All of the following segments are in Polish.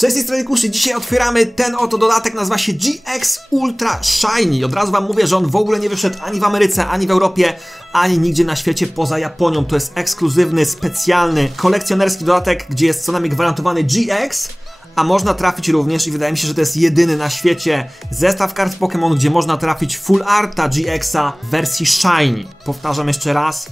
Cześć, z tej strony Kuszy. Dzisiaj otwieramy ten oto dodatek, nazywa się GX Ultra Shiny. Od razu wam mówię, że on w ogóle nie wyszedł ani w Ameryce, ani w Europie, ani nigdzie na świecie poza Japonią. To jest ekskluzywny, specjalny, kolekcjonerski dodatek, gdzie jest co najmniej gwarantowany GX, a można trafić również, i wydaje mi się, że to jest jedyny na świecie zestaw kart Pokémon, gdzie można trafić full arta GX-a w wersji Shiny. Powtarzam jeszcze raz,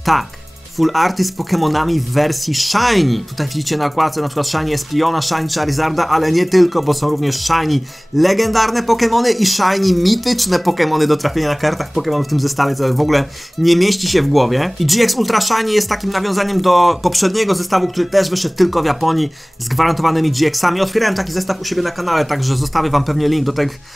tak. Full arty z Pokémonami w wersji Shiny. Tutaj widzicie na okładce na przykład Shiny Espriona, Shiny Charizarda, ale nie tylko, bo są również Shiny legendarne Pokémony i Shiny mityczne Pokémony do trafienia na kartach Pokémon w tym zestawie, co w ogóle nie mieści się w głowie. I GX Ultra Shiny jest takim nawiązaniem do poprzedniego zestawu, który też wyszedł tylko w Japonii z gwarantowanymi GX-ami. Otwierałem taki zestaw u siebie na kanale, także zostawię wam pewnie link do tych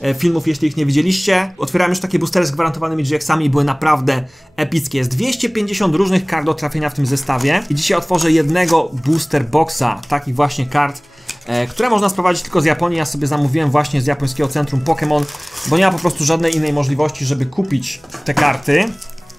e, filmów, jeśli ich nie widzieliście. Otwierałem już takie boostery z gwarantowanymi GX-ami i były naprawdę epickie. Jest 250 różnych kart trafienia w tym zestawie i dzisiaj otworzę jednego booster boxa, takich właśnie kart, e, które można sprowadzić tylko z Japonii. Ja sobie zamówiłem właśnie z japońskiego centrum Pokémon, bo nie ma po prostu żadnej innej możliwości, żeby kupić te karty.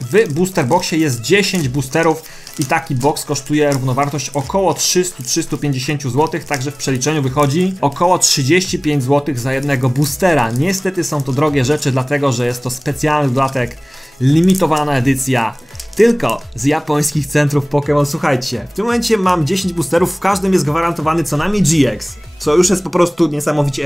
W booster boxie jest 10 boosterów i taki box kosztuje równowartość około 300-350 zł, także w przeliczeniu wychodzi około 35 zł za jednego boostera. Niestety są to drogie rzeczy, dlatego że jest to specjalny dodatek, limitowana edycja tylko z japońskich centrów Pokémon. Słuchajcie, w tym momencie mam 10 boosterów, w każdym jest gwarantowany co najmniej GX, co już jest po prostu niesamowicie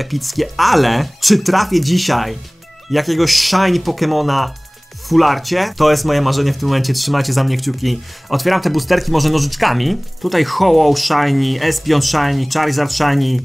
epickie, ale czy trafię dzisiaj jakiegoś shiny Pokémona w fularcie? To jest moje marzenie w tym momencie, trzymajcie za mnie kciuki. Otwieram te boosterki może nożyczkami. Tutaj Hollow Shiny, Espion Shiny, Charizard Shiny,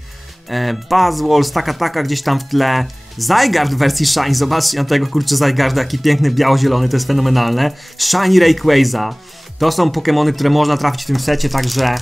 e, Buzzwole, taka taka gdzieś tam w tle. Zygarde w wersji Shiny, zobaczcie na tego kurczę Zygarda, jaki piękny biało-zielony, to jest fenomenalne. Shiny Rayquaza, to są Pokémony, które można trafić w tym secie, także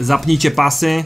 zapnijcie pasy,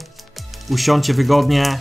usiądźcie wygodnie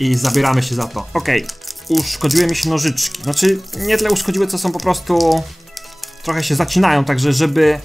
i zabieramy się za to. Okej, okay. uszkodziły mi się nożyczki, znaczy nie tyle uszkodziły, co są po prostu trochę się zacinają, także żeby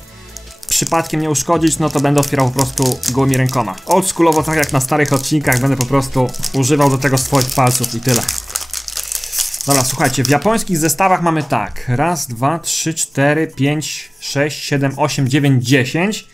przypadkiem nie uszkodzić, no to będę otwierał po prostu gołymi rękoma. Oldschoolowo, tak jak na starych odcinkach, będę po prostu używał do tego swoich palców i tyle. Dobra, słuchajcie, w japońskich zestawach mamy tak. Raz, dwa, trzy, cztery, pięć, sześć, siedem, osiem, dziewięć, dziesięć.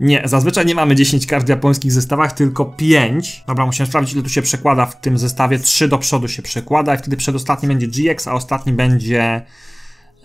Nie, zazwyczaj nie mamy 10 kart w japońskich zestawach, tylko 5. Dobra, musimy sprawdzić, ile tu się przekłada w tym zestawie. 3 do przodu się przekłada i wtedy przedostatni będzie GX, a ostatni będzie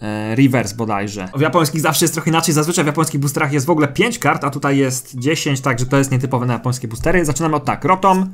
e, reverse bodajże. W japońskich zawsze jest trochę inaczej. Zazwyczaj w japońskich boosterach jest w ogóle 5 kart, a tutaj jest 10, także to jest nietypowe na japońskie boostery. Zaczynamy od tak. Rotom,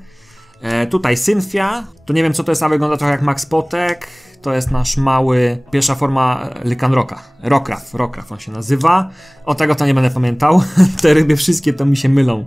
E, tutaj Synfia, to nie wiem co to jest, ale wygląda trochę jak Max Potek. To jest nasz mały, pierwsza forma Lycanroka. Rokraf, Rokraf on się nazywa. O tego to nie będę pamiętał. Te ryby wszystkie to mi się mylą.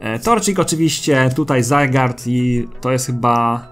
E, Torcik oczywiście, tutaj Zygarde i to jest chyba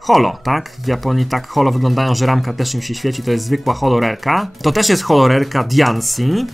holo, tak? W Japonii tak holo wyglądają, że ramka też im się świeci, to jest zwykła holorerka. To też jest holorerka Diancy.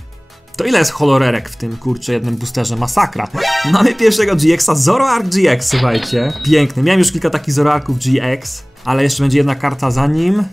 To ile jest holorerek w tym, kurczę, jednym boosterze? Masakra. Mamy pierwszego GX-a, Zoroark GX, słuchajcie. Piękny. Miałem już kilka takich Zoroarków GX, ale jeszcze będzie jedna karta za nim.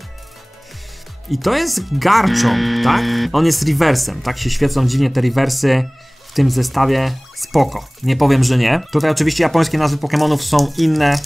I to jest Garchomp, tak? On jest reversem, tak się świecą dziwnie te reversy w tym zestawie. Spoko, nie powiem, że nie. Tutaj oczywiście japońskie nazwy Pokémonów są inne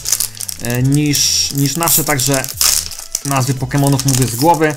e, niż, niż nasze, także nazwy Pokémonów mówię z głowy.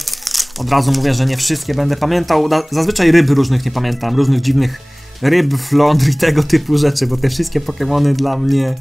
Od razu mówię, że nie wszystkie będę pamiętał. Zazwyczaj ryb różnych nie pamiętam, różnych dziwnych ryb, flądr i tego typu rzeczy, bo te wszystkie Pokémony dla mnie.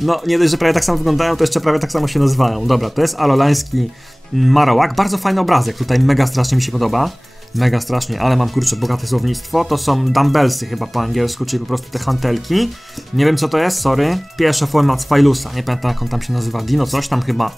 No, nie dość, że prawie tak samo wyglądają, to jeszcze prawie tak samo się nazywają. Dobra, to jest alolański Marowak. Bardzo fajny obrazek, tutaj mega strasznie mi się podoba. Mega strasznie, ale mam kurczę bogate słownictwo. To są dumbbellsy chyba po angielsku, czyli po prostu te hantelki. Nie wiem co to jest, sorry. Pierwsza forma Cwajlusa, nie pamiętam jak on tam się nazywa. Dino coś tam chyba.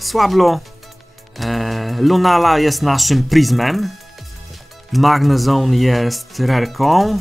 Swablu, E, Lunala jest naszym Prismem. Magnezone jest rerką.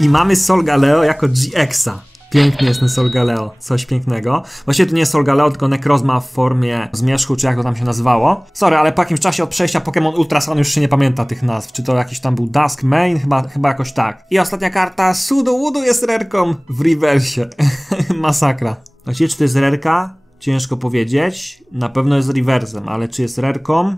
I mamy Solgaleo jako GX-a. Piękny jest ten Solgaleo, coś pięknego. Właściwie to nie jest Solgaleo, tylko Necrozma w formie zmierzchu, czy jak to tam się nazywało. Sorry, ale po jakimś czasie od przejścia Pokémon Ultrason już się nie pamięta tych nazw. Czy to jakiś tam był Dusk Main? Chyba, chyba jakoś tak. I ostatnia karta, Sudowoodo jest rerką w reversie. Masakra. Właściwie czy to jest rerka? Ciężko powiedzieć. Na pewno jest reversem, ale czy jest rerką?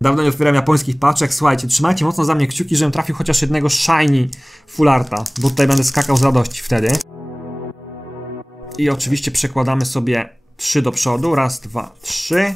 Dawno nie otwieram japońskich paczek. Słuchajcie, trzymajcie mocno za mnie kciuki, żebym trafił chociaż jednego shiny fullarta, bo tutaj będę skakał z radości wtedy. I oczywiście przekładamy sobie trzy do przodu. Raz, dwa, trzy.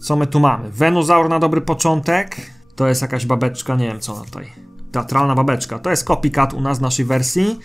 Co my tu mamy? Venuzaur na dobry początek. To jest jakaś babeczka, nie wiem co ona tutaj. Teatralna babeczka. To jest copycat u nas w naszej wersji.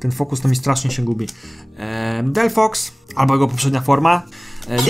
Ten fokus to mi strasznie się gubi. Eee, Delfox, albo jego poprzednia forma. E,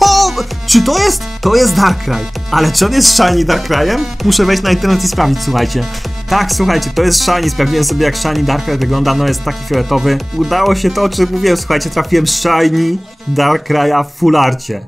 O, czy to jest? To jest Darkrai. Ale czy on jest Shiny Darkrayem? Muszę wejść na internet i sprawdzić, słuchajcie. Tak, słuchajcie, to jest Shiny. Sprawdziłem sobie jak Shiny Darkrai wygląda, no jest taki fioletowy. Udało się to, o czym mówiłem, słuchajcie, trafiłem Shiny Darkraya w full arcie.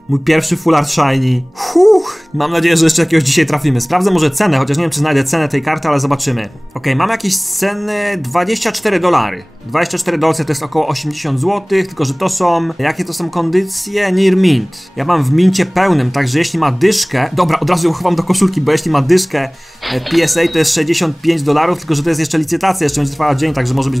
Mój pierwszy full art shiny. Huh, mam nadzieję, że jeszcze jakiegoś dzisiaj trafimy. Sprawdzę może cenę, chociaż nie wiem, czy znajdę cenę tej karty, ale zobaczymy. Ok, mam jakieś ceny 24 dolary. 24 dolce to jest około 80 zł, tylko że to są. Jakie to są kondycje? Near mint. Ja mam w mincie pełnym, także jeśli ma dyszkę. Dobra, od razu ją chowam do koszulki, bo jeśli ma dyszkę e, PSA to jest 65 dolarów, tylko że to jest jeszcze licytacja, jeszcze będzie trwała dzień, także może być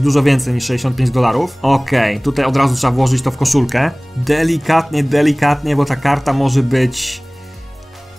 dużo więcej niż 65 dolarów. Okej, tutaj od razu trzeba włożyć to w koszulkę. Delikatnie, delikatnie, bo ta karta może być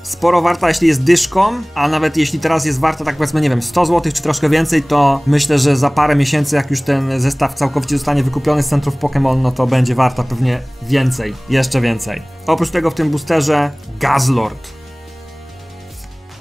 sporo warta, jeśli jest dyszką, a nawet jeśli teraz jest warta, tak powiedzmy, nie wiem, 100 zł czy troszkę więcej, to myślę, że za parę miesięcy, jak już ten zestaw całkowicie zostanie wykupiony z centrów Pokémon, no to będzie warta pewnie więcej, jeszcze więcej. Oprócz tego w tym boosterze Gazlord.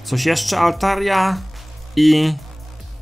Coś jeszcze? Altaria i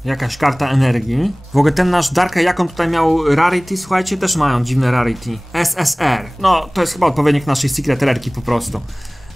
jakaś karta energii. W ogóle ten nasz Darka, jak on tutaj miał Rarity, słuchajcie, też mają dziwne Rarity. SSR. No, to jest chyba odpowiednik naszej Secret po prostu.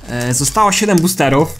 E, zostało 7 boosterów,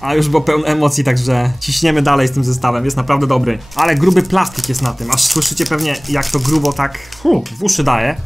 a już było pełno emocji, także ciśniemy dalej z tym zestawem. Jest naprawdę dobry. Ale gruby plastik jest na tym, aż słyszycie pewnie jak to grubo tak hu, w uszy daje.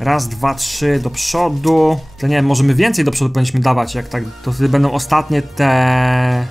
Raz, dwa, trzy do przodu. To nie wiem, możemy więcej do przodu powinniśmy dawać, jak tak, to wtedy będą ostatnie te...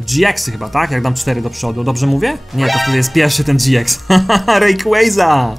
GX-y chyba, tak? Jak dam 4 do przodu, dobrze mówię? Nie, to wtedy jest pierwszy ten GX. Rayquaza!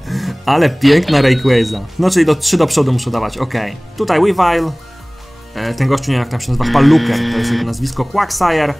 Ale piękna Rayquaza. No, czyli do 3 do przodu muszę dawać, okej. Tutaj Weavile. E, ten gościu, nie wiem jak tam się nazywa, chyba Luker, to jest jego nazwisko. Quagsire.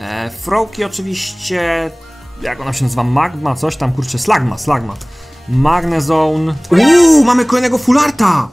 E, Froki oczywiście. Jak ona się nazywa? Magma, coś tam, kurczę, Slagma, Slagma. Magnezone. Uuu, mamy kolejnego Fullarta!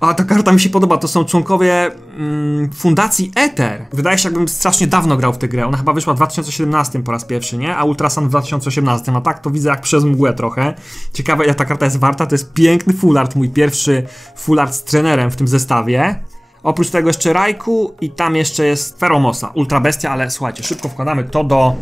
A ta karta mi się podoba, to są członkowie mm, fundacji Ether. Wydaje się, jakbym strasznie dawno grał w tę grę. Ona chyba wyszła w 2017 po raz pierwszy, nie? A Ultrasun w 2018. A tak to widzę jak przez mgłę trochę. Ciekawe, jak ta karta jest warta. To jest piękny full art, mój pierwszy full art z trenerem w tym zestawie. Oprócz tego jeszcze Raiku i tam jeszcze jest Feromosa, Ultra Bestia, ale słuchajcie, szybko wkładamy to do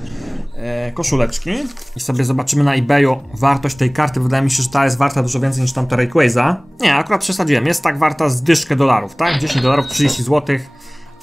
e, koszuleczki i sobie zobaczymy na eBayu wartość tej karty. Wydaje mi się, że ta jest warta dużo więcej niż tamta Rayquaza. Nie, akurat przesadziłem, jest tak warta z dyszkę dolarów, tak? 10 dolarów, 30 zł.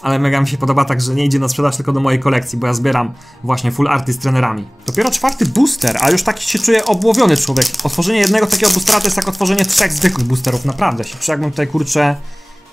Ale mega mi się podoba tak, że nie idzie na sprzedaż tylko do mojej kolekcji, bo ja zbieram właśnie full arty z trenerami. Dopiero czwarty booster, a już taki się czuję obłowiony człowiek. Otworzenie jednego takiego boostera to jest jak otworzenie trzech zwykłych boosterów, naprawdę. Się jakbym tutaj kurczę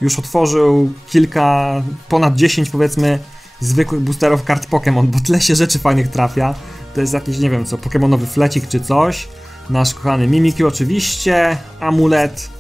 już otworzył kilka, ponad 10 powiedzmy zwykłych boosterów kart Pokémon, bo tyle się rzeczy fajnych trafia. To jest jakiś, nie wiem co, Pokémonowy flecik czy coś. Nasz kochany Mimikyu oczywiście, Amulet,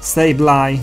Sableye,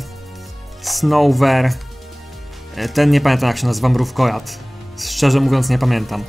Snover. E, Ten nie pamiętam jak się nazywa, Mrówkojad. Szczerze mówiąc nie pamiętam.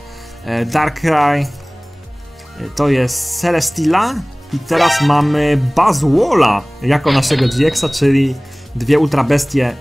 E, Darkrai, e, to jest Celestila i teraz mamy Buzzwola jako naszego GX-a, czyli dwie ultra bestie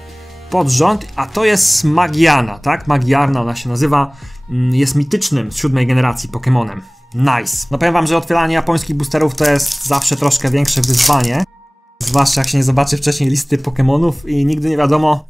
pod rząd, a to jest Magiana, tak? Magiarna ona się nazywa. Mm, Jest mitycznym z siódmej generacji Pokémonem. Nice. No powiem wam, że otwieranie japońskich boosterów to jest zawsze troszkę większe wyzwanie. Zwłaszcza jak się nie zobaczy wcześniej listy Pokémonów i nigdy nie wiadomo,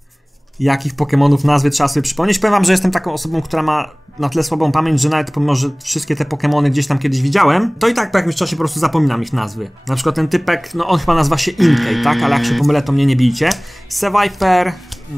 jakich Pokémonów nazwy trzeba sobie przypomnieć. Powiem wam, że jestem taką osobą, która ma na tyle słabą pamięć, że nawet pomimo, że wszystkie te Pokémony gdzieś tam kiedyś widziałem, to i tak po jakimś czasie po prostu zapominam ich nazwy. Na przykład ten typek, no on chyba nazywa się Inkay, tak? Ale jak się pomylę, to mnie nie bijcie. Seviper,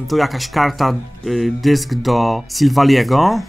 tu jakaś karta, y, dysk do Silvaliego.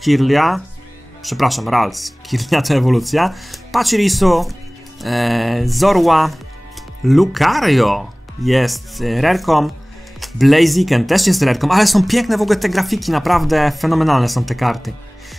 Kirlia, przepraszam, Rals. Kirlia to ewolucja. Pachirisu, e, Zorua, Lucario jest e, rerką. Blaziken też jest rerką, ale są piękne w ogóle te grafiki, naprawdę fenomenalne są te karty.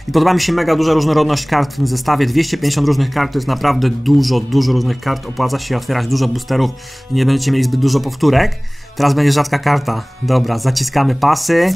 I podoba mi się mega duża różnorodność kart w tym zestawie. 250 różnych kart to jest naprawdę dużo, dużo różnych kart. Opłaca się otwierać dużo boosterów i nie będziecie mieli zbyt dużo powtórek. Teraz będzie rzadka karta. Dobra, zaciskamy pasy.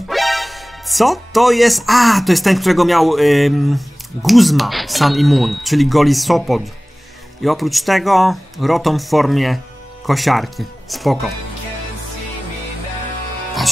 Co to jest? A, to jest ten, którego miał ym, Guzma Sun i Moon, czyli Goli Sopod. I oprócz tego Rotom w formie kosiarki. Spoko.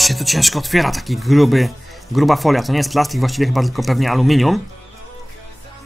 Się to ciężko otwiera, taki gruby, gruba folia. To nie jest plastik, właściwie chyba tylko pewnie aluminium.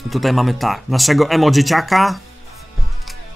I tutaj mamy tak, naszego emo dzieciaka.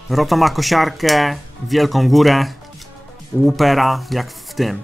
Roto ma kosiarkę, wielką górę, Woopera, jak w tym,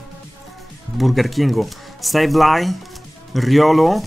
w Burger Kingu. Sableye, Riolu,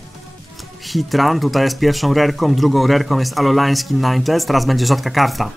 Hitran, tutaj jest pierwszą rerką, drugą rerką jest Alolański Ninetales, teraz będzie rzadka karta.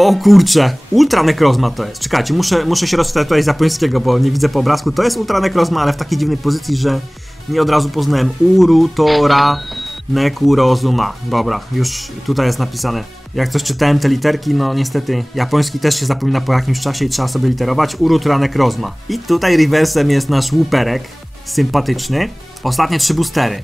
O kurcze, Ultra Necrozma to jest. Czekajcie, muszę, muszę się rozczytać tutaj z japońskiego, bo nie widzę po obrazku. To jest Ultra Necrozma, ale w takiej dziwnej pozycji, że nie od razu poznałem. Urutora Nekurozuma. Dobra, już tutaj jest napisane. Jak coś czytałem te literki, no niestety japoński też się zapomina po jakimś czasie i trzeba sobie literować. Urutora Necrozma. I tutaj reversem jest nasz łuperek, sympatyczny. Ostatnie trzy boostery.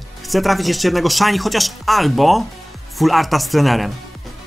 Chcę trafić jeszcze jednego shiny, chociaż albo full arta z trenerem.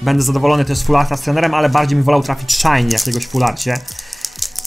Będę zadowolony też z full arta z trenerem, ale bardziej bym wolał trafić shiny jakiegoś full arcie.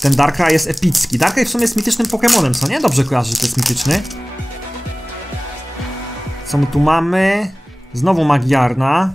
Ten Darkrai jest epicki. Darkrai w sumie jest mitycznym Pokemonem, co nie? Dobrze kojarzę, że to jest mityczny. Co my tu mamy? Znowu Magiarna.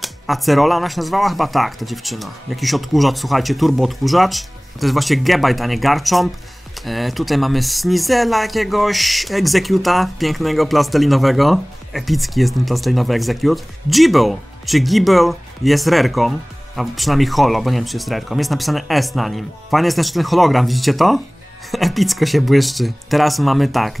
Acerola ona się nazywała? Chyba tak, ta dziewczyna. Jakiś odkurzacz, słuchajcie, turbo odkurzacz. To jest właśnie Gebite, a nie Garchomp. E, tutaj mamy Snizela jakiegoś, Executa, pięknego plastelinowego. Epicki jest ten plastelinowy Execute. Gibble, czy Gibble jest rerką, a przynajmniej holo, bo nie wiem czy jest rerką. Jest napisane S na nim. Fajny jest też ten hologram, widzicie to? Epicko się błyszczy. Teraz mamy tak,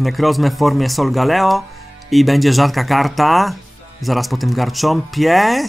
Necrozmę w formie Sol Galeo i będzie rzadka karta. Zaraz po tym Garchompie.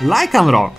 Lycan Rock.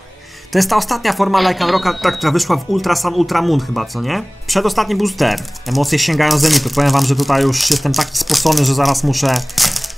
To jest ta ostatnia forma Lycan Rocka, która wyszła w Ultra Sun Ultra Moon chyba, co nie? Przedostatni booster. Emocje sięgają zenitu. Powiem wam, że tutaj już jestem taki spocony, że zaraz muszę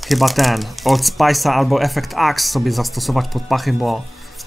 chyba ten Old Spice'a albo Effect Axe sobie zastosować pod pachy, bo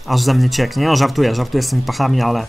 aż ze mnie cieknie. No żartuję, żartuję z tymi pachami, ale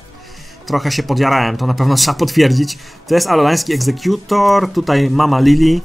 trochę się podjarałem, to na pewno trzeba potwierdzić. To jest alolański Executor, tutaj Mama Lily,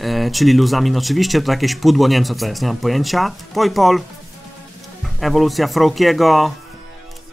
e, czyli Luzamin oczywiście, to jakieś pudło, nie wiem co to jest, nie mam pojęcia. Poipol, ewolucja Frokiego,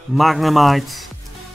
Magnemite,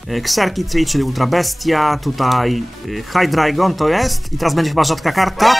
e, Xerki Tree, czyli Ultra Bestia, tutaj e, Hydreigon to jest i teraz będzie chyba rzadka karta.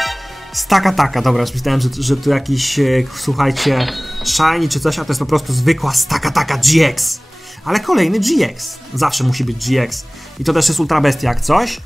Staka taka, dobra, już myślałem, że, że tu jakiś, e, słuchajcie, shiny czy coś, a to jest po prostu zwykła staka taka GX. Ale kolejny GX. Zawsze musi być GX. I to też jest Ultra Bestia jak coś.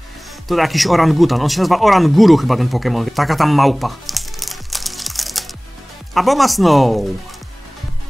To jakiś orangutan. On się nazywa Oranguru chyba ten Pokémon. Taka tam małpa. Aboma Snow.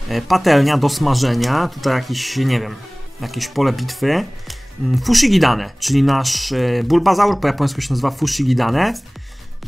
E, Patelnia do smażenia. Tutaj jakiś, nie wiem, jakieś pole bitwy. Mm, Fushigidane, czyli nasz e, Bulbazaur, po japońsku się nazywa Fushigidane.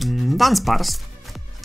Mm, Dunsparce.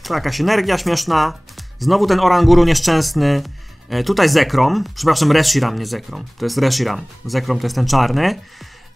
To jakaś energia śmieszna. Znowu ten Oranguru nieszczęsny. E, tutaj Zekrom. Przepraszam, Reshiram, nie Zekrom. To jest Reshiram. Zekrom to jest ten czarny.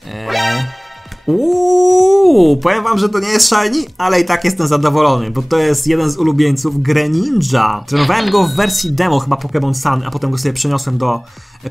E... Uuu, powiem wam, że to nie jest shiny, ale i tak jestem zadowolony, bo to jest jeden z ulubieńców Greninja. Trenowałem go w wersji demo, chyba Pokémon Sun, a potem go sobie przeniosłem do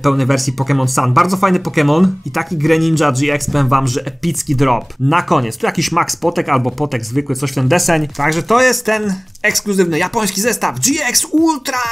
pełnej wersji Pokémon Sun. Bardzo fajny Pokémon i taki Greninja GX powiem wam, że epicki drop. Na koniec, tu jakiś Max Potek albo Potek zwykły, coś w ten deseń. Także to jest ten ekskluzywny japoński zestaw GX Ultra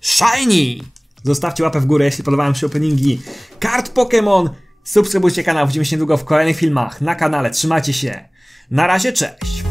Shiny. Zostawcie łapę w górę, jeśli podobają się openingi kart Pokémon. Subskrybujcie kanał, widzimy się niedługo w kolejnych filmach na kanale. Trzymajcie się. Na razie, cześć!